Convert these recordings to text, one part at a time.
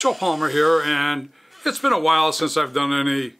Joe Palmer here, and it's been a while since I've done any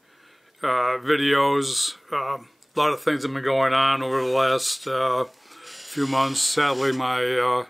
uh, videos. Um, a lot of things have been going on over the last uh, few months. Sadly, my uh,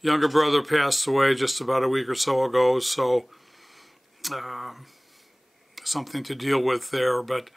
younger brother passed away just about a week or so ago, so um, something to deal with there. But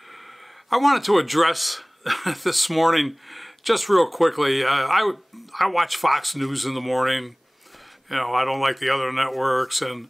I wanted to address this morning just real quickly. Uh, I, I watch Fox News in the morning. You know, I don't like the other networks, and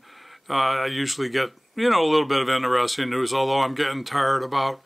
uh, I usually get, you know, a little bit of interesting news, although I'm getting tired about,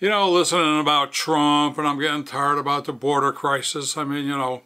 you know, listening about Trump and I'm getting tired about the border crisis. I mean, you know,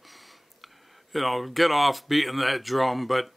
you know, get off beating that drum. But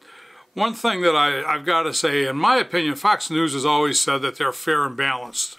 one thing that I, I've got to say, in my opinion, Fox News has always said that they're fair and balanced.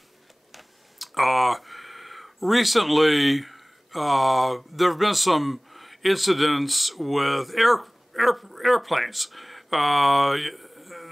Uh, recently, uh, there have been some incidents with air, air airplanes. Uh,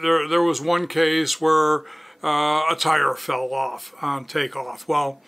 there, there was one case where uh, a tire fell off on takeoff. Well,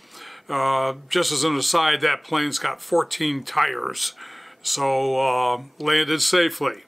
uh, just as an aside, that plane's got 14 tires, so uh, landed safely.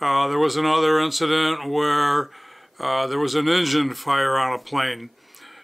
Uh, there was another incident where uh, there was an engine fire on a plane.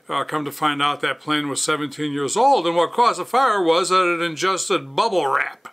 Uh, come to find out that plane was 17 years old, and what caused the fire was that it ingested bubble wrap.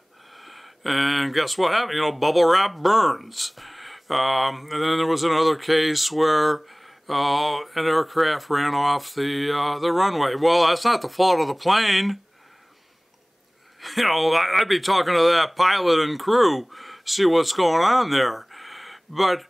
And guess what happened? You know, bubble wrap burns. Um, and then there was another case where uh, an aircraft ran off the uh, the runway. Well, that's not the fault of the plane. You know, I'd be talking to that pilot and crew, see what's going on there. But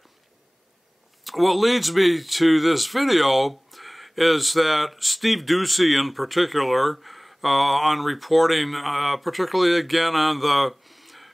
what leads me to this video is that Steve Doocy in particular, uh, on reporting, uh, particularly again on the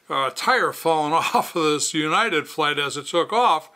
uh, tire falling off of this United flight as it took off,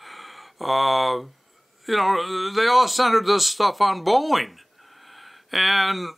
uh, you know, they all centered this stuff on Boeing. And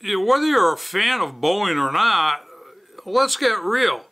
you know, whether you're a fan of Boeing or not, let's get real.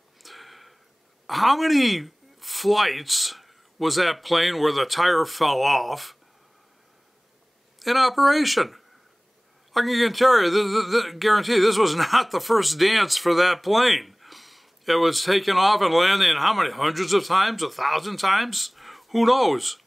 How many flights was that plane where the tire fell off in operation? I can tell you, guarantee this was not the first dance for that plane. It was taken off and landing how many hundreds of times, a thousand times? Who knows?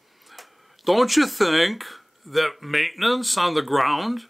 Don't you think that maintenance on the ground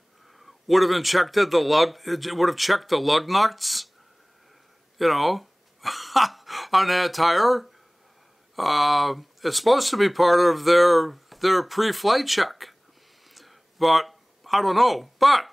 would have injected checked the lug would have checked the lug nuts, you know, on that tire? Uh, it's supposed to be part of their their pre-flight check, but I don't know. But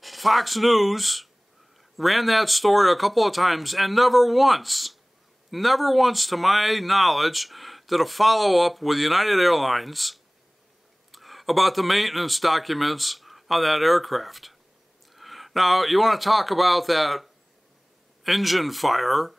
Fox News ran that story a couple of times and never once, never once to my knowledge, did a follow-up with United Airlines about the maintenance documents on that aircraft. Now, you want to talk about that engine fire,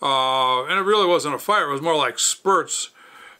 uh, and it really wasn't a fire, it was more like spurts.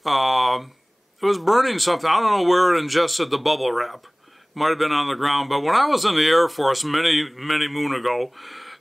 Um, it was burning something. I don't know where it ingested the bubble wrap. It Might have been on the ground, but when I was in the Air Force many, many moon ago,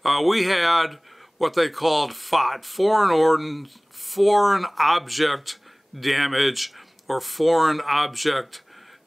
uh, we had what they called FOD, foreign, Ordinance, foreign object damage or foreign object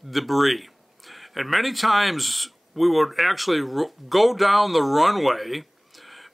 debris. And many times we would actually go down the runway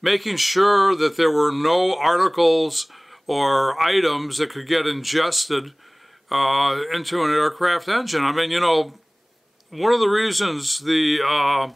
making sure that there were no articles or items that could get ingested uh, into an aircraft engine. I mean, you know, one of the reasons the uh,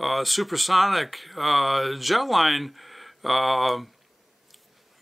uh, supersonic uh, jetline uh,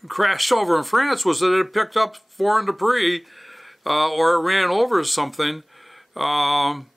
crashed over in France was that it picked up foreign debris uh, or it ran over something. Um,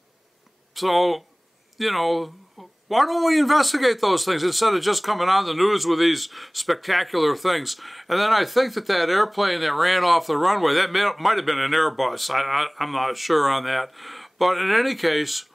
so, you know, why don't we investigate those things instead of just coming on the news with these spectacular things? And then I think that that airplane that ran off the runway, that may, might have been an Airbus. I, I'm not sure on that. But in any case,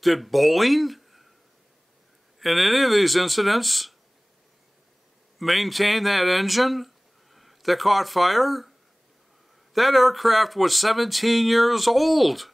did Boeing, in any of these incidents, maintain that engine that caught fire? That aircraft was 17 years old.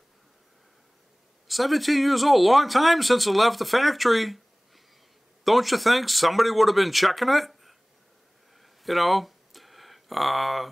17 years old, long time since it left the factory. Don't you think somebody would have been checking it? You know, uh,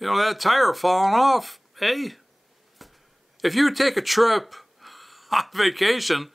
you know, that tire falling off. Hey, if you take a trip on vacation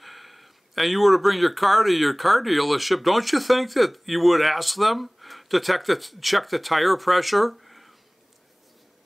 and you were to bring your car to your car dealership, don't you think that you would ask them to check the, check the tire pressure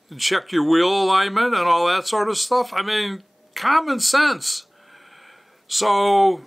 and check your wheel alignment and all that sort of stuff? I mean, common sense. So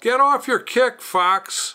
get off your kick, Fox.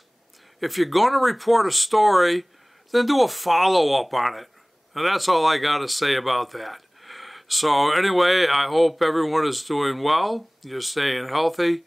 If you're going to report a story, then do a follow-up on it. And that's all I got to say about that. So anyway, I hope everyone is doing well. You're staying healthy.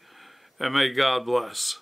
And may God bless.